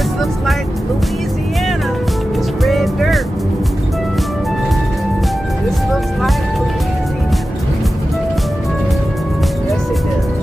This looks like Louisiana. It's red dirt. This looks like Louisiana. Yes, it does.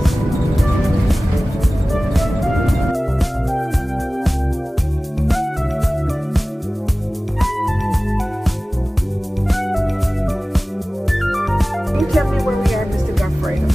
Can you tell me where we are, Mr. Goffredo?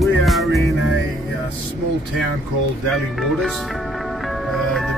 We are in a uh, small town called Daly Waters.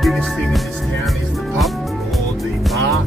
Uh, the biggest thing in this town is the pub or the bar,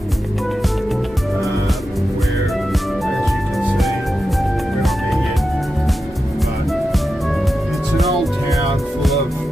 uh, where, as you can see, we're not there yet. But it's an old town full of it,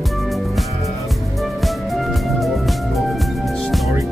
historic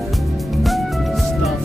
stuff,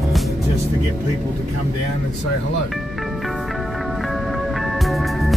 uh, just to get people to come down and say hello.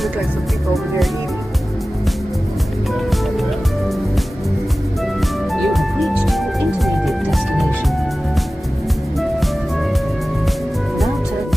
Look like some people over there eating. You have reached your intermediate destination. Now turn,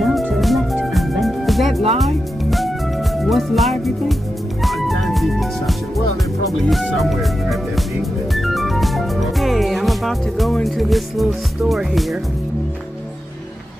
now turn left and then Is that live? What's live, you think? I don't think there's such well. There probably is somewhere a crab that big, Hey, I'm about to go into this little store here.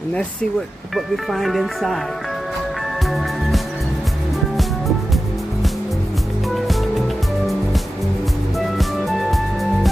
And let's see what, what we find inside.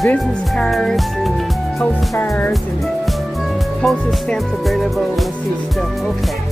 Business cards and postcards and postage stamps available. Let's see stuff. Okay.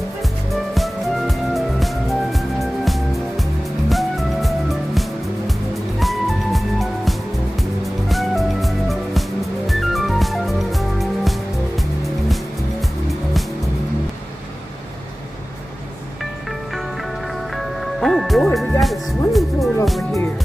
Boy, we got a swimming pool over here.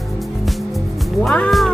Wow.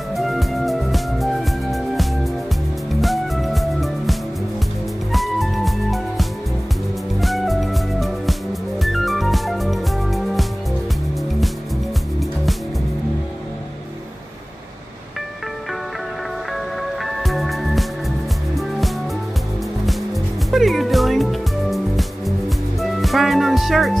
Shirts.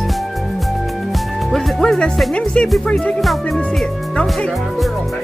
What, is it, what does that say? Let me see it before you take it off. Let me see it. Don't take it. we're on that.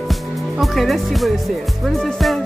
Okay, let's see what it says. What does it say?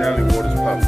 Waters pub.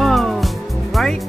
Oh, right?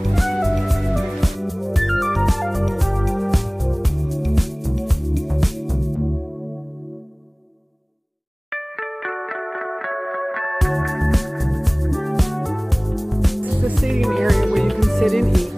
The seating area where you can sit and eat.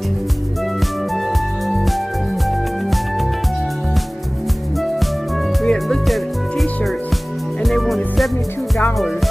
We had looked at t-shirts and they wanted $72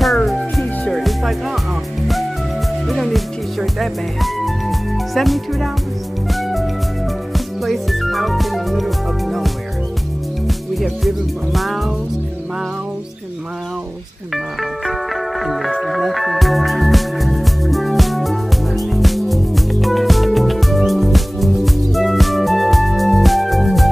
per t-shirt. It's like, uh-uh. We don't need a t-shirt that bad. $72? This place is out in the middle of nowhere. We have driven for miles